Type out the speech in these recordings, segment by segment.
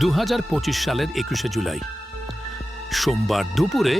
দু হাজার পঁচিশ সালের একুশে জুলাই। সোমবার দুপুরে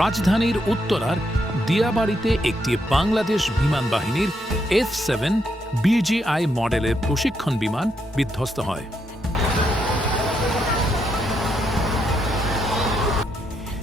রাজধানীর উত্তরার দিয়াবাড়িতে একটি বাংলাদেশ বিমান বাহিনীর এফ সেভেন বিজিআই মডেলের প্রশিক্ষণ বিমান বিধ্বস্ত হয়।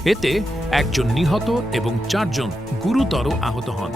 এতে একজন নিহত এবং চারজন গুরুতর আহত হন।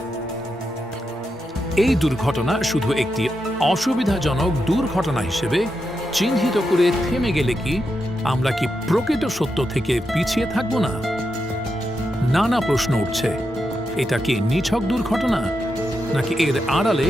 এই দুর্ঘটনা শুধু একটি অসুবিধাজনক দুর্ঘটনা হিসেবে চিহ্নিত করে থেমে গেলে কি আমরা কি প্রকৃত সত্য থেকে পিছিয়ে থাকব না? নানা প্রশ্ন উঠছে। এটা কি নিছক দুর্ঘটনা? নাকি এর আড়ালে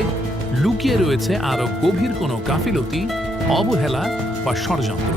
লুকিয়ে রয়েছে আরও গভীর কোনো গাফিলতি, অবহেলা বা ষড়যন্ত্র?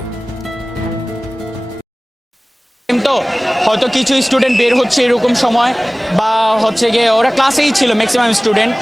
তো হয়তো কিছু স্টুডেন্ট বের হচ্ছে এরকম সময়, বা হচ্ছে গিয়ে ওরা ক্লাসেই ছিল ম্যাক্সিমাম স্টুডেন্ট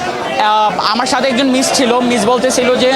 আমার সাথে একজন মিস ছিল মিস বলতেছিল যে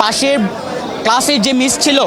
পাশের ক্লাসের যে মিস ছিল,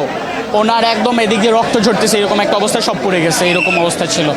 ওনার একদম এদিক দিয়ে রক্ত ঝরতেছে, এরকম একটা অবস্থা সব পড়ে গেছে, এরকম অবস্থা ছিল।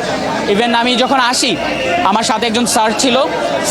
ইভেন আমি যখন আসি, আমার সাথে একজন স্যার ছিল,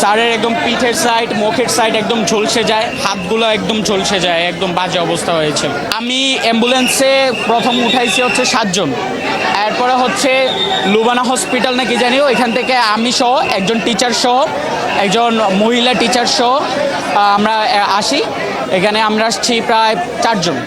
স্যারের একদম পিঠের সাইড মুখের সাইড একদম ঝলসে যায়, হাতগুলো একদম ঝলসে যায়, একদম বাজে অবস্থা হয়েছে। আমি অ্যাম্বুলেন্সে প্রথম উঠাইছি হচ্ছে সাতজন। এরপরে হচ্ছে লুবানা হসপিটাল নাকি জানিও এখান থেকে আমি সহ একজন টিচার সহ, একজন মহিলা টিচার সহ আমরা আসি। এখানে আমরা আসছি প্রায় চারজন।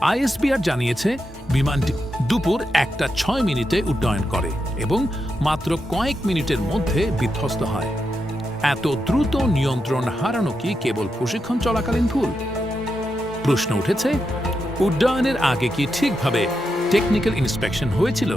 আইএসবিআর জানিয়েছে, বিমানটি দুপুর একটা ছয় মিনিটে উড্ডয়ন করে এবং মাত্র কয়েক মিনিটের মধ্যে বিধ্বস্ত হয়। এত দ্রুত নিয়ন্ত্রণ হারানো কি কেবল প্রশিক্ষণ চলাকালীন ভুল? প্রশ্ন উঠেছে, উড্ডয়নের আগে কি ঠিকভাবে টেকনিক্যাল ইন্সপেকশন হয়েছিল?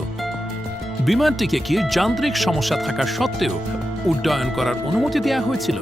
বিমানটিকে কি যান্ত্রিক সমস্যা থাকা সত্ত্বেও উড্ডয়ন করার অনুমতি দেওয়া হয়েছিল?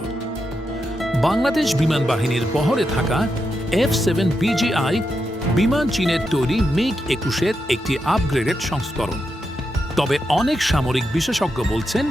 বাংলাদেশ বিমান বাহিনীর বহরে থাকা এফ সেভেন বিজিআই বিমান চীনের তৈরি মিগ একুশের একটি আপগ্রেডেড সংস্করণ। তবে অনেক সামরিক বিশেষজ্ঞ বলছেন,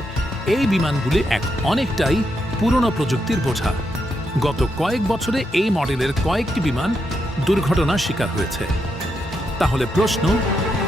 এই বিমানগুলি এক অনেকটাই পুরনো প্রযুক্তির বোঝা। গত কয়েক বছরে এই মডেলের কয়েকটি বিমান দুর্ঘটনার শিকার হয়েছে। তাহলে প্রশ্ন,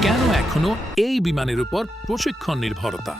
কেন এখনও এই বিমানের উপর প্রশিক্ষণ নির্ভরতা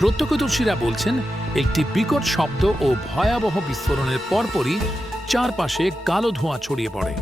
প্রত্যক্ষদর্শীরা বলছেন, একটি বিকট শব্দ ও ভয়াবহ বিস্ফোরণের পরপরই চারপাশে কালো ধোঁয়া ছড়িয়ে পড়ে।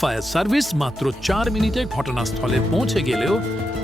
ফায়ার সার্ভিস মাত্র চার মিনিটে ঘটনাস্থলে পৌঁছে গেলেও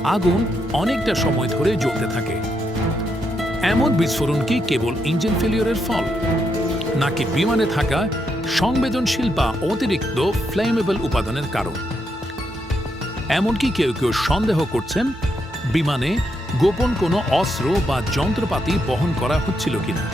আগুন অনেকটা সময় ধরে জ্বলতে থাকে। এমন বিস্ফোরণ কি কেবল ইঞ্জিন ফেলিওরের ফল? নাকি বিমানে থাকা সংবেদনশীল বা অতিরিক্ত ফ্লেমেবল উপাদানের কারণ? এমনকি কেউ কেউ সন্দেহ করছেন, বিমানে গোপন কোনো অস্ত্র বা যন্ত্রপাতি বহন করা হচ্ছিল কিনা?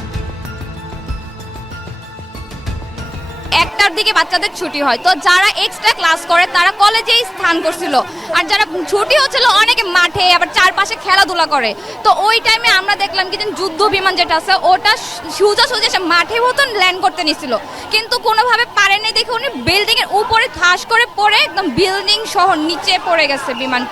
একটার দিকে বাচ্চাদের ছুটি হয়। তো যারা এক্সট্রা ক্লাস করে তারা কলেজেই স্থান করছিল। আর যারা ছুটি হচ্ছিল অনেকে মাঠে আবার চারপাশে খেলাধুলা করে। তো ওই টাইমে আমরা দেখলাম কি যে যুদ্ধ বিমান যেটা আছে ওটা সোজা সোজা সে মাঠের মতন ল্যান্ড করতে নিছিল। কিন্তু কোনোভাবে পারেনি দেখে উনি বিল্ডিং এর উপরে ঠাস করে পড়ে একদম বিল্ডিং সহ নিচে পড়ে গেছে বিমান।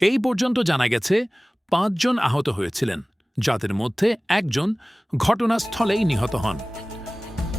এই পর্যন্ত জানা গেছে পাঁচজন আহত হয়েছিলেন, যাদের মধ্যে একজন ঘটনাস্থলেই নিহত হন।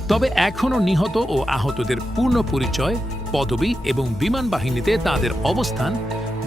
তবে এখনও নিহত ও আহতদের পূর্ণ পরিচয়, পদবি এবং বিমান বাহিনীতে তাদের অবস্থান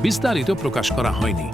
বিস্তারিত প্রকাশ করা হয়নি।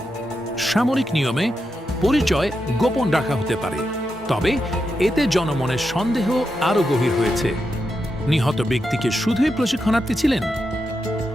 সামরিক নিয়মে পরিচয় গোপন রাখা হতে পারে, তবে এতে জনমনের সন্দেহ আরও গভীর হয়েছে। নিহত ব্যক্তিকে শুধুই প্রশিক্ষণার্থী ছিলেন?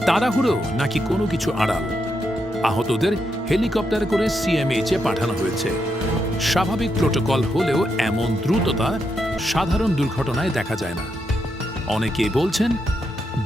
তাড়াহুড়ো নাকি কোনো কিছু আড়াল? আহতদের হেলিকপ্টার করে সিএমএইচে পাঠানো হয়েছে। স্বাভাবিক প্রোটোকল হলেও এমন দ্রুততা সাধারণ দুর্ঘটনায় দেখা যায় না। অনেকেই বলছেন,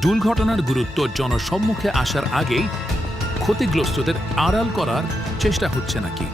দুর্ঘটনার গুরুত্ব জনসম্মুখে আসার আগেই ক্ষতিগ্রস্তদের আড়াল করার চেষ্টা হচ্ছে নাকি?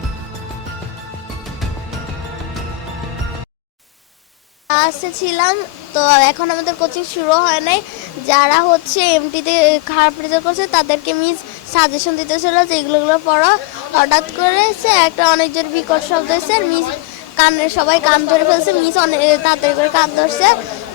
ক্লাসে ছিলাম তো এখন আমাদের কোচিং শুরু হয় নাই। যারা হচ্ছে এমটিতে খারাপ রেজাল্ট করছে, তাদেরকে মিস সাজেশন দিতেছিল যে এগুলোগুলো পড়ো। হঠাৎ করেছে একটা অনেক জোর বিকট শব্দ এসে মিস কানের সবাই কান ধরে ফেলছে মিস অনেক তাড়াতাড়ি করে কান ধরছে।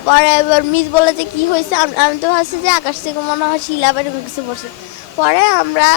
পরে এবার মিস বলে যে কী হয়েছে? আমি তো ভাবছি যে আকাশ থেকে মনে হয় শিলা বা এরকম কিছু পড়ছে পরে আমরা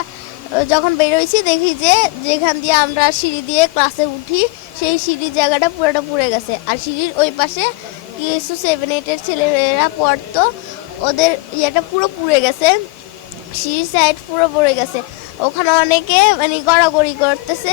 যখন বেরোইছি দেখি যে যেখান দিয়ে আমরা সিঁড়ি দিয়ে ক্লাসে উঠি, সেই সিঁড়ির জায়গাটা পুরোটা পুড়ে গেছে। আর সিঁড়ির ওই পাশে কিছু সেভেন এইটের ছেলেরা পড়তো। ওদের ইয়েটা পুরো পুড়ে গেছে। সিঁড়ির সাইড পুরো পড়ে গেছে। ওখানে অনেকে মানে গড়াগড়ি করতেছে।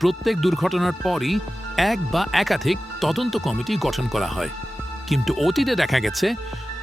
প্রত্যেক দুর্ঘটনার পরই এক বা একাধিক তদন্ত কমিটি গঠন করা হয়। কিন্তু অতীতে দেখা গেছে,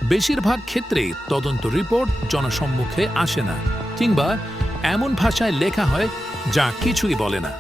বেশিরভাগ ক্ষেত্রেই তদন্ত রিপোর্ট জনসম্মুখে আসে না, কিংবা এমন ভাষায় লেখা হয় যা কিছুই বলে না।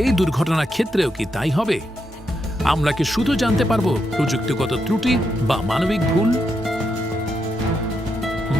এই দুর্ঘটনার ক্ষেত্রেও কি তাই হবে? আমরা কি শুধু জানতে পারব প্রযুক্তিগত ত্রুটি বা মানবিক ভুল?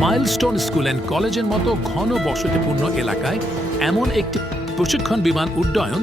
মাইলস্টোন স্কুল অ্যান্ড কলেজের মতো ঘন বসতিপূর্ণ এলাকায় এমন একটি প্রশিক্ষণ বিমান উড্ডয়ন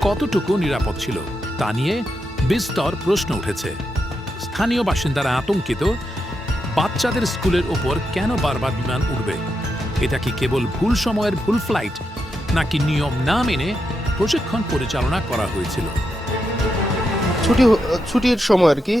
কতটুকু নিরাপদ ছিল তা নিয়ে বিস্তর প্রশ্ন উঠেছে। স্থানীয় বাসিন্দারা আতঙ্কিত, বাচ্চাদের স্কুলের ওপর কেন বারবার বিমান উঠবে এটা কি কেবল ভুল সময়ের ভুল ফ্লাইট নাকি নিয়ম না মেনে প্রশিক্ষণ পরিচালনা করা হয়েছিল? ছুটি ছুটির সময় আর কি।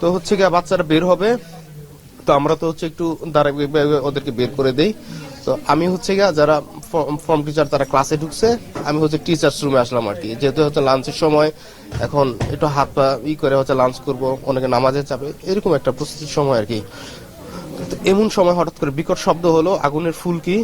তো হচ্ছে গিয়ে বাচ্চারা বের হবে। তো আমরা তো হচ্ছে একটু দাঁড়া ওদেরকে বের করে দেই। তো আমি হচ্ছে গিয়ে যারা ফর্ম টিচার তারা ক্লাসে ঢুকছে, আমি হচ্ছে টিচার্স রুমে আসলাম আর কি। যেহেতু হচ্ছে লাঞ্চের সময়, এখন একটু হাত পা ই করে হচ্ছে লাঞ্চ করব, অনেকে নামাজে যাবে, এরকম একটা প্রস্তুতির সময় আর কি। এমন সময় হঠাৎ করে বিকট শব্দ হলো, আগুনের ফুলকি।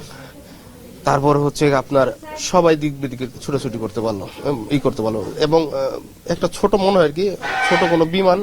তারপর হচ্ছে আপনার সবাই দিক বিদিকে ছুটোছুটি করতে পারল ই করতে পারল। এবং একটা ছোট মনে হয় আর কি, ছোট কোনো বিমান,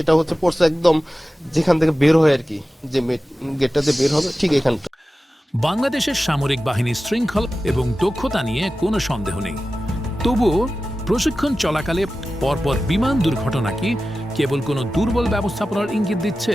এটা হচ্ছে পড়ছে একদম যেখান থেকে বের হয় আর কি, যে গেটটা দিয়ে বের হবে, ঠিক এখানটা। বাংলাদেশের সামরিক বাহিনীর শৃঙ্খল এবং দক্ষতা নিয়ে কোনো সন্দেহ নেই। তবুও প্রশিক্ষণ চলাকালে পরপর বিমান দুর্ঘটনা কি কেবল কোনো দুর্বল ব্যবস্থাপনার ইঙ্গিত দিচ্ছে?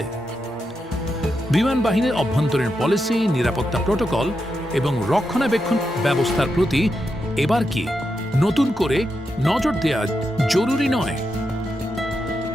বিমান বাহিনীর অভ্যন্তরীণ পলিসি, নিরাপত্তা প্রোটোকল এবং রক্ষণাবেক্ষণ ব্যবস্থার প্রতি এবার কি নতুন করে নজর দেওয়া জরুরি নয়?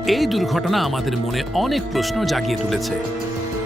এই দুর্ঘটনা আমাদের মনে অনেক প্রশ্ন জাগিয়ে তুলেছে।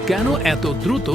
কেন এত দ্রুত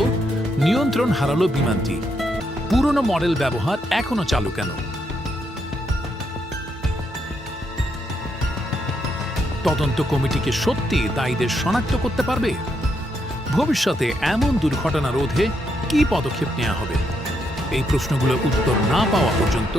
নিয়ন্ত্রণ হারালো বিমানটি? পুরনো মডেল ব্যবহার এখনও চালু কেন? তদন্ত কমিটিকে সত্যি দায়ীদের শনাক্ত করতে পারবে? ভবিষ্যতে এমন দুর্ঘটনা রোধে কি পদক্ষেপ নেওয়া হবে? এই প্রশ্নগুলোর উত্তর না পাওয়া পর্যন্ত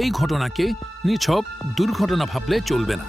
এই ঘটনাকে নিছক দুর্ঘটনা ভাবলে চলবে না।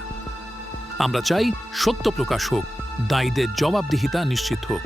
আমরা চাই সত্য প্রকাশ হোক, দায়ীদের জবাবদিহিতা নিশ্চিত হোক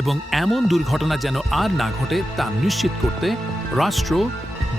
এবং এমন দুর্ঘটনা যেন আর না ঘটে তা নিশ্চিত করতে রাষ্ট্র,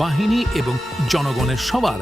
বাহিনী এবং জনগণের সবার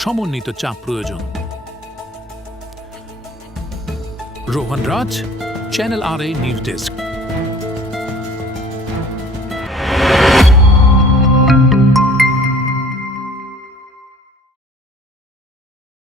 সমন্বিত চাপ প্রয়োজন। Rohan Raj channel R A news desk